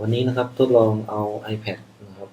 วันนี้นะครับทดลองเอา iPad นะครับ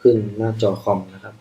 ขึ้นหน้าจอคอมนะครับ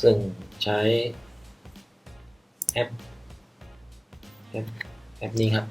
ซึ่งใช้แอปแอปแอปนี้ครับ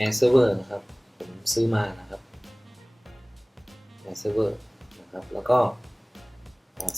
Air Server นะครับ ผมซื้อมานะครับ Air Server นะครับ แล้วก็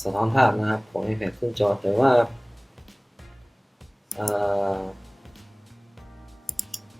สะท้อนภาพนะครับของ iPad ขึ้นจอแต่ว่าอ่า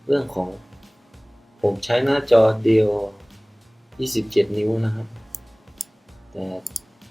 เรื่องของ ผมใช้หน้าจอเดียว 27 นิ้วนะครับ แต่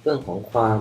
เรื่องของความ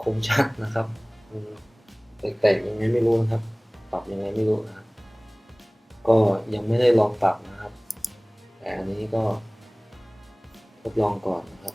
คมชัดนะครับมันแตกๆยังไงไม่รู้นะครับ ปรับยังไงไม่รู้นะครับ ก็ยังไม่ได้ลองปรับนะครับ แต่อันนี้ก็ทดลองก่อนนะครับ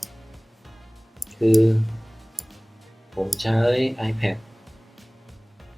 คือผมใช้ iPad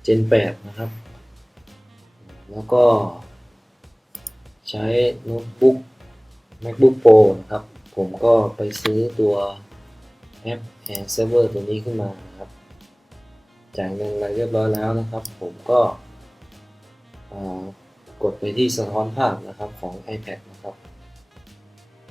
Gen 8 นะครับ แล้วก็ ใช้โน้ตบุ๊ก MacBook Pro นะครับ ผมก็ไปซื้อตัวแอป Air Server ตัวนี้ขึ้นมานะครับ จ่ายเงินอะไรเรียบร้อยแล้วนะครับ ผมก็กดไปที่สะท้อนภาพนะครับของ iPad นะครับ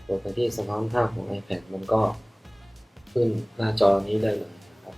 กดไปที่สะท้อนภาพของ iPad มันก็ขึ้นหน้าจอนี้ได้เลยนะครับ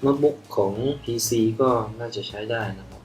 โน้ตบุ๊กของ PC ก็น่าจะใช้ได้นะครับ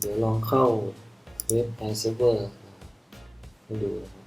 เดี๋ยวลองเข้าเว็บ Air Server ให้ดูนะครับ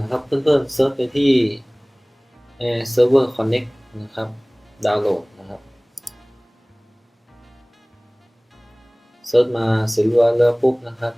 นะครับเพื่อนๆเซิร์ชไปที่ Air Server Connect นะครับ ดาวน์โหลดนะครับเซิร์ชมาเสร็จเรียบร้อปุ๊บนะครับ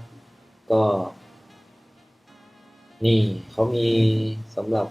ก็ นี่เขามีสำหรับ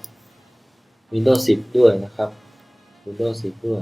Windows 10 ด้วยนะครับ Windows 10 ด้วย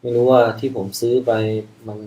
ไม่รู้ว่าที่ผมซื้อไปมัน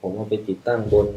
ผมเอาไปติดตั้งบน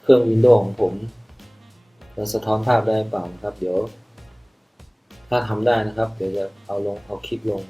เครื่อง Windows ของผมจะสะท้อนภาพได้เปล่าครับ เดี๋ยว ถ้าทำได้นะครับ เดี๋ยวจะเอาลงเอาคลิปลง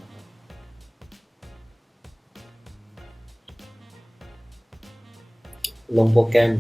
ลงโปรแกรม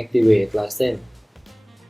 activate license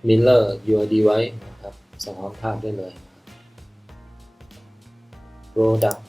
mirror your device นะครับสะท้อนภาพได้เลย product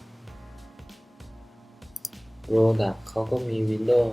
product เขาก็มี Windows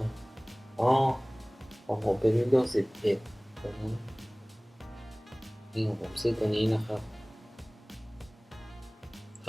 อ๋อของผมเป็น Windows 11 ตัวนั้นนี่ของผมซื้อตัวนี้นะครับ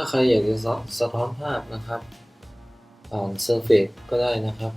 ถ้าใครอยากจะสะท้อนภาพนะครับผ่าน Surface ก็ได้นะครับ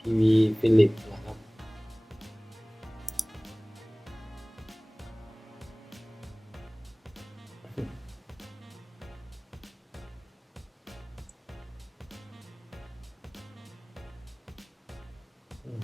ทีวีฟิลิปนะครับ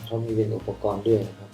เขามีเป็นอุปกรณ์ด้วยนะครับ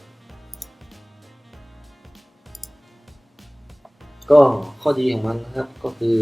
ก็ข้อดีของมันนะครับก็คือ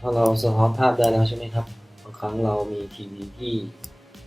ถ้าเราสะท้อนภาพได้แล้วใช่ไหมครับบางครั้งเรามีทีวีที่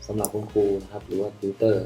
สำหรับคุณครูนะครับ หรือว่าติวเตอร์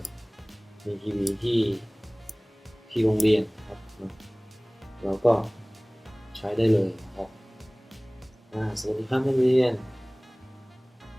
มีทีวีที่ที่โรงเรียนครับ เราก็ใช้ได้เลยนะครับสวัสดีครับนักเรียน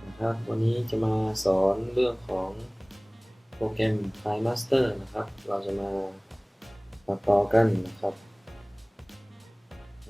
นะครับวันนี้จะมาสอนเรื่องของโปรแกรม File Master นะครับ เราจะมา มาต่อกันนะครับ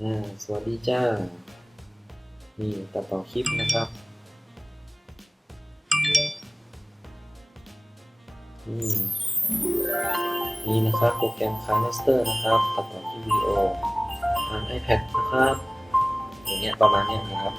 อ่าสวัสดีจ้า นี่ตัดต่อคลิปนะครับนี่นะครับโปรแกรม File Master นะครับ ตัดต่อคลิปวิดีโอทาง iPad นะครับ อย่างเงี้ยประมาณเนี้ยนะครับ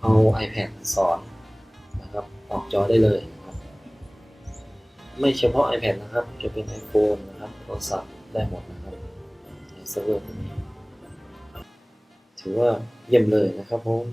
เอา iPad สอนนะครับ ออกจอได้เลย ไม่เฉพาะ iPad นะครับ จะเป็น iPhone นะครับโทรศัพท์ได้หมดนะครับในเซิร์ฟเวอร์ตัวนี้ ถือว่าเยี่ยมเลยนะครับผม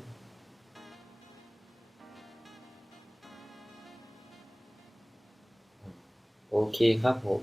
โอเคครับผม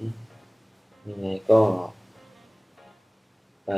ยังไงก็ ไป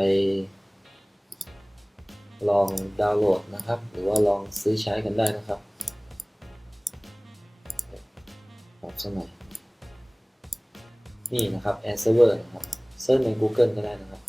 ลองดาวน์โหลดนะครับ หรือว่าลองซื้อใช้กันได้นะครับปรับสักหน่อย นี่นะครับ ad Server นะครับเซิร์ชใน Google ก็ได้นะครับ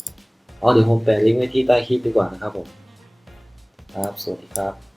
อ๋อเดี๋ยวผมแปะลิงก์ไว้ที่ใต้คลิปดีกว่านะครับผมครับ สวัสดีครับ